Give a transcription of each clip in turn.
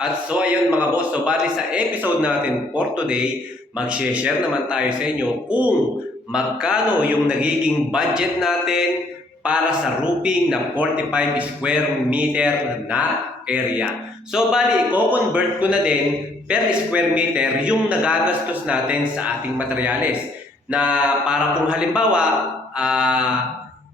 At so ayun mga boss, so bali sa episode natin for today, mag-share naman tayo sa inyo kung magkano yung nagiging budget natin para sa roofing na 45 square meter na area. So bali, i-convert ko na din per square meter yung nagagastos natin sa ating materyales. Na para kung halimbawa, ah,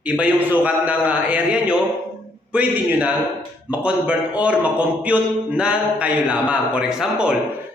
iba yung sukat ng ah, area nyo, pwede nyo nang ma-convert or ma-compute ng kayo lamang. For example,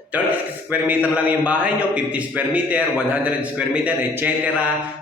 30 square meter lang yung bahay nyo, 50 square meter, 100 square meter, etc.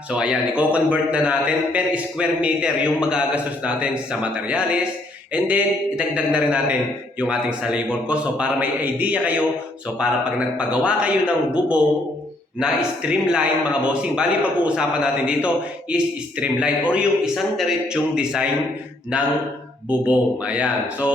So ayan, i-convert na natin per square meter yung magagastos natin sa materials. And then, itagdag na rin natin yung ating sa labor cost. So para may idea kayo, so para pag nagpagawa kayo ng bubong, na streamline mga bossing. Bali pag-uusapan natin dito is streamline or yung isang diretsyong design ng bubong. Ayan. So,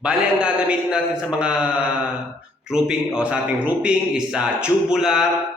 bali ang gagamitin natin sa mga roofing o sa ating roofing is sa tubular.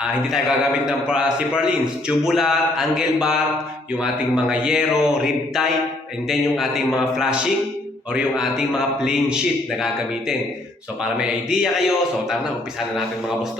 Ah, hindi tayo gagamit ng uh, zipper lines. Tubular, angle bar, yung ating mga yero, rib type, and then yung ating mga flashing or yung ating mga plain sheet na gagamitin. So, para may idea kayo, so tara na, umpisa na natin mga boss.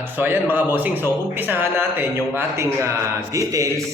At so ayan mga bossing, so umpisahan natin yung ating ah, details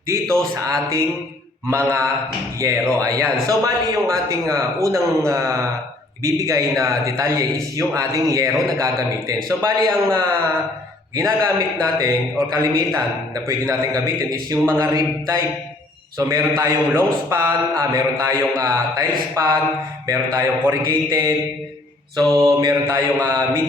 dito sa ating mga yero. Ayan. So bali yung ating ah, unang ah, ibibigay na detalye is yung ating yero na gagamitin. So bali ang ah, ginagamit natin or kalimitan na pwede natin gamitin is yung mga rib type. So meron tayong long span, ah, meron tayong ah, tile span, meron tayong corrugated, so meron tayong ah, mid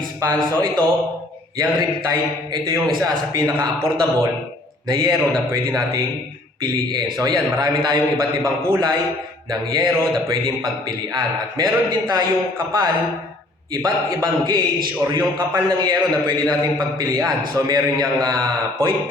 span. So ito, yung rib type, ito yung isa sa pinaka-affordable na yero na pwede nating piliin. So yan, marami tayong iba't ibang kulay ng yero na pwedeng pagpilian. At meron din tayong kapal, iba't ibang gauge or yung kapal ng yero na pwede nating pagpilian. So meron niyang ah, 0.4,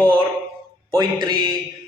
0.3,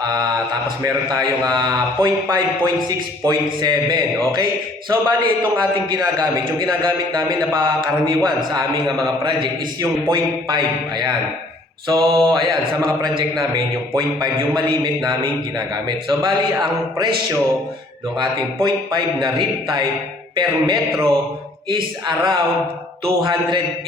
Ah, tapos meron tayong ah, 0.5, 0.6, 0.7. Okay? So, bali itong ating ginagamit, yung ginagamit namin na pakaraniwan sa aming ah, mga project is yung 0.5. Ayan. So, ayan, sa mga project namin, yung 0.5 yung malimit namin ginagamit. So, bali ang presyo ng ating 0.5 na rib type per metro is around 280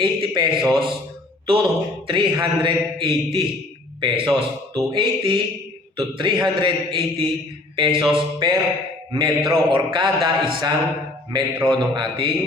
pesos to 380 pesos. 280 to 380 pesos per metro or kada isang metro ng ating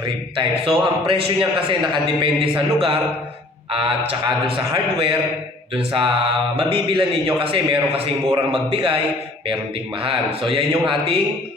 rib type. So, ang presyo niya kasi nakadepende sa lugar at saka dun sa hardware, dun sa mabibilan ninyo kasi meron kasing murang magbigay, meron ding mahal. So, yan yung ating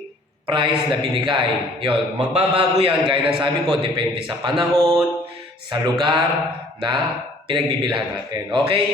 price na binigay. Yun, magbabago yan, gaya ng sabi ko, depende sa panahon, sa lugar na pinagbibilan natin. Okay?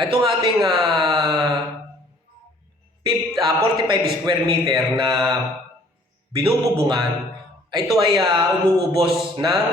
Itong ating ah, fif- ah, 45 square meter na binububungan, ito ay ah, umuubos ng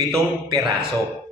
pitong piraso.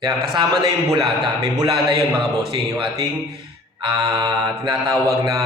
Kaya kasama na yung bulada. May bulada yun mga bossing. Yung ating ah, tinatawag na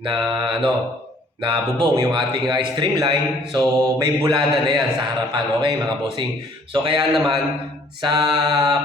na ano na bubong yung ating ah, streamline. So may bulada na yan sa harapan. Okay mga bossing. So kaya naman sa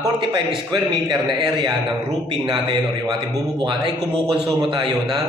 45 square meter na area ng roofing natin or yung ating bububungan ay kumukonsumo tayo ng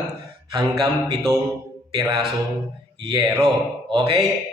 hanggang pitong pirasong yero. Okay?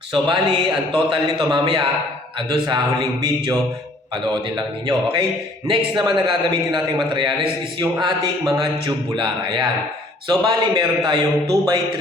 So bali, ang total nito mamaya, andun sa huling video, panoodin lang ninyo. Okay? Next naman na gagamitin nating materials is yung ating mga tubular. Ayan. So bali, meron tayong 2x3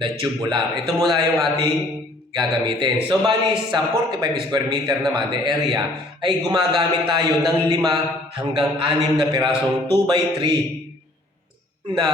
na tubular. Ito muna yung ating gagamitin. So bali sa 45 square meter naman na area ay gumagamit tayo ng 5 hanggang 6 na pirasong 2x3 na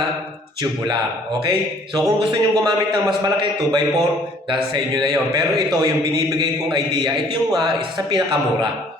tubular. Okay? So kung gusto niyo gumamit ng mas malaki 2x4, nasa sa inyo na 'yon. Pero ito yung binibigay kong idea, ito yung uh, isa sa pinakamura.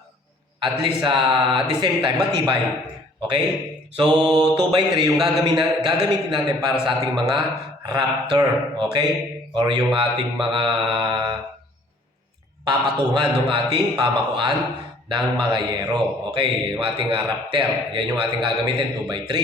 At least uh, at the same time matibay. Okay? So 2x3 yung gagamitin, gagamitin natin para sa ating mga raptor. Okay? or yung ating mga papatungan ng ating pamakuan ng mga yero. Okay, yung ating uh, raptor. Yan yung ating gagamitin, 2x3.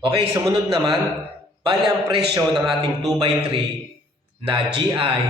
Okay, sumunod naman, bali ang presyo ng ating 2x3 na GI,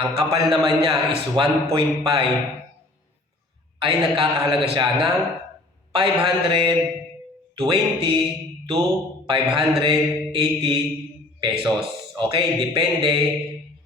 ang kapal naman niya is 1.5 ay nagkakahalaga siya ng 520 to 580 pesos. Okay? Depende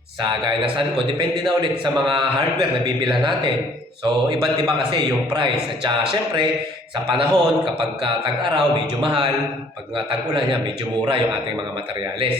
sa gaya na sabi ko, depende na ulit sa mga hardware na bibila natin. So, iba't iba kasi yung price. At saka, syempre, sa panahon, kapag ka tag-araw, medyo mahal. Pag nga tag-ulan niya, medyo mura yung ating mga materyales.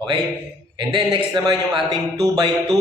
Okay? And then, next naman yung ating 2x2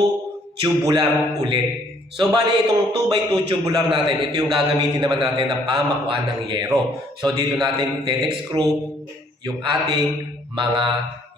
tubular ulit. So, bali itong 2x2 tubular natin, ito yung gagamitin naman natin na pamakuan ng yero. So, dito natin tetex screw yung ating mga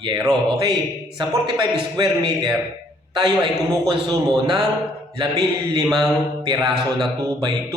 yero. Okay? Sa 45 square meter, tayo ay kumukonsumo ng 15 piraso na 2x2.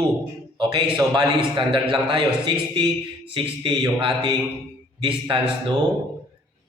Okay? So, bali standard lang tayo. 60, 60 yung ating distance no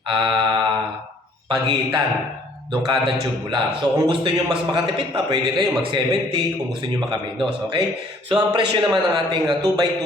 ah pagitan ng kada tubular. So, kung gusto nyo mas makatipid pa, pwede kayo mag-70 kung gusto nyo makaminos. Okay? So, ang presyo naman ng ating ah, 2x2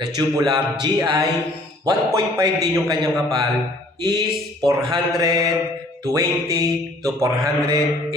na tubular GI, 1.5 din yung kanyang kapal, is 420 to 480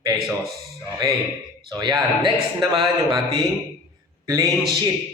pesos. Okay. So, yan. Next naman yung ating plain sheet.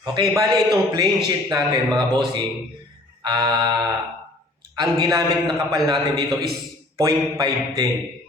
Okay, bali itong plain sheet natin mga bossing, ah ang ginamit na kapal natin dito is 0.5 din.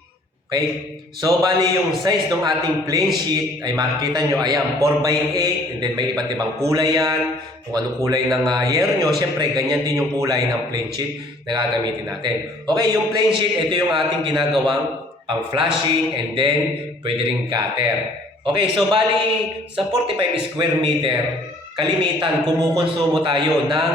Okay? So, bali yung size ng ating plain sheet ay makikita nyo, ayan, 4x8 and then may iba't ibang kulay yan. Kung anong kulay ng uh, year nyo, syempre, ganyan din yung kulay ng plain sheet na gagamitin natin. Okay, yung plain sheet, ito yung ating ginagawang pang flashing and then pwede ring cutter. Okay, so bali sa 45 square meter, kalimitan kumukonsumo tayo ng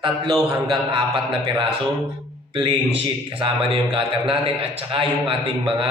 tatlo hanggang apat na pirasong plain sheet. Kasama na yung cutter natin at saka yung ating mga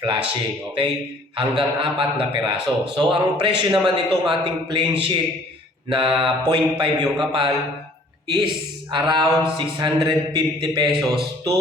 flashing. Okay? Hanggang apat na piraso. So, ang presyo naman nitong ating plain sheet na 0.5 yung kapal is around 650 pesos to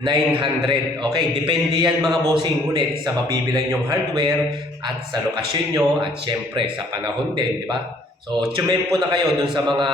900. Okay, depende yan mga bossing ulit sa mabibilan yung hardware at sa lokasyon nyo at syempre sa panahon din, di ba? So, tsumempo na kayo dun sa mga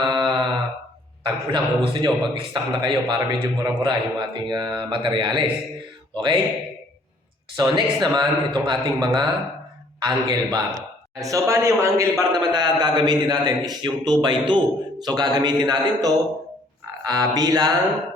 tag-ulang kung gusto nyo, mag-stock na kayo para medyo mura-mura yung ating uh, materyales. Okay? So, next naman, itong ating mga angle bar. So, bali yung angle bar naman na gagamitin natin is yung 2x2. So, gagamitin natin to uh, bilang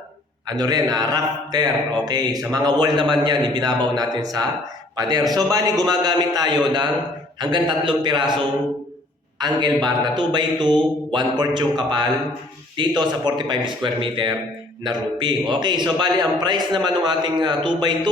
ano rin, uh, rafter. Okay, sa mga wall naman yan, ibinabaw natin sa pader. So, bali gumagamit tayo ng hanggang tatlong pirasong angle bar na 2x2, 1/4 yung kapal dito sa 45 square meter na roofing. Okay, so bali ang price naman ng ating uh, 2x2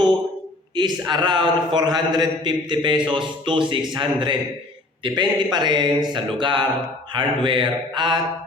is around 450 pesos to 600. Depende pa rin sa lugar, hardware, at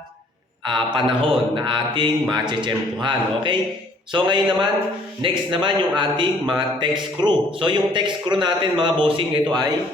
uh, panahon na ating machechempuhan. Okay? So ngayon naman, next naman yung ating mga tech screw. So yung tech screw natin mga bossing, ito ay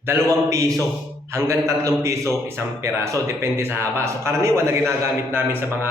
dalawang piso hanggang tatlong piso isang piraso. Depende sa haba. So karaniwan na ginagamit namin sa mga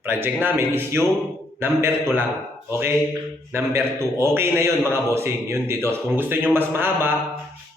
project namin is yung number 2 lang. Okay? Number 2. Okay na yun mga bossing. Yung didos. Kung gusto nyo mas mahaba,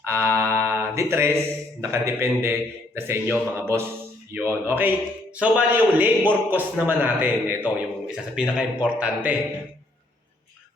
ah uh, ditres, nakadepende na sa inyo mga boss. Yon. Okay? So, bali yung labor cost naman natin. Ito, yung isa sa pinaka-importante.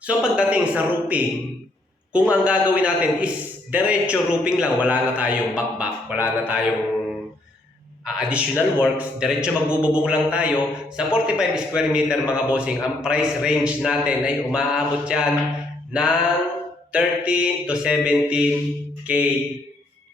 So, pagdating sa roofing, kung ang gagawin natin is diretso roofing lang, wala na tayong backback, wala na tayong uh, additional works, diretso magbububong lang tayo. Sa 45 square meter mga bossing, ang price range natin ay umaabot yan ng 13 to 17K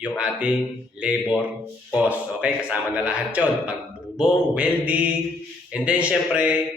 yung ating labor cost. Okay, kasama na lahat yon Pagbubong, welding, and then syempre,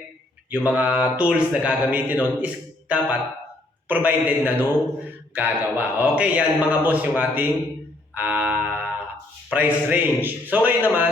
yung mga tools na gagamitin nun is dapat provided na nung gagawa. Okay, yan mga boss yung ating uh, price range. So ngayon naman,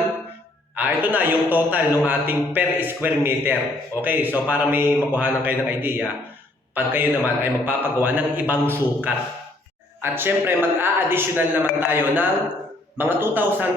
uh, ito na yung total ng ating per square meter. Okay, so para may makuha kayo ng idea, pag kayo naman ay magpapagawa ng ibang sukat at syempre, mag-a-additional naman tayo ng mga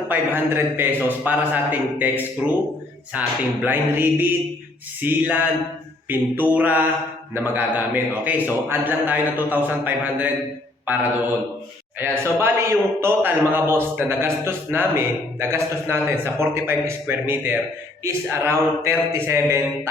2,500 pesos para sa ating tech screw, sa ating blind rivet, sealant, pintura na magagamit. Okay, so add lang tayo ng 2,500 para doon. Ayan, so bali yung total mga boss na nagastos namin, nagastos natin sa 45 square meter is around 37,000.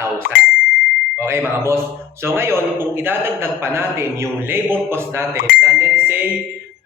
Okay mga boss. So ngayon, kung idadagdag pa natin yung labor cost natin na let's say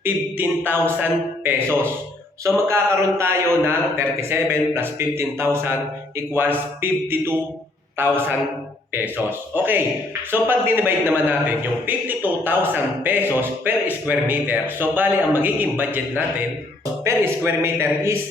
15,000 pesos. So magkakaroon tayo ng 37 plus 15,000 equals 52,000 pesos. Okay, so pag dinivide naman natin yung 52,000 pesos per square meter, so bali ang magiging budget natin per square meter is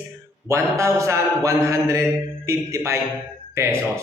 1,155 pesos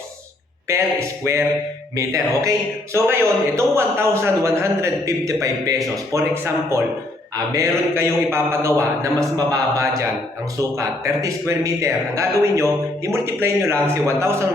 per square meter. Okay? So ngayon, itong 1,155 pesos, for example, ah meron kayong ipapagawa na mas mababa dyan ang sukat, 30 square meter. Ang gagawin nyo, i-multiply nyo lang si 1,155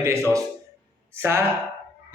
pesos sa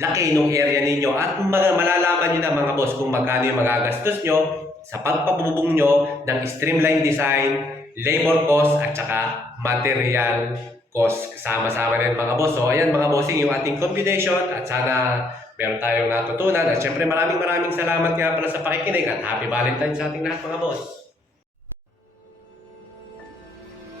laki ng area ninyo. At ma- malalaman nyo na mga boss kung magkano yung magagastos nyo sa pagpapubong nyo ng streamline design, labor cost at saka material cost. Kasama-sama rin mga boss. So ayan mga bossing yung ating computation at sana meron tayong natutunan. At syempre maraming maraming salamat nga pala sa pakikinig. At happy Valentine's sa ating lahat mga boss.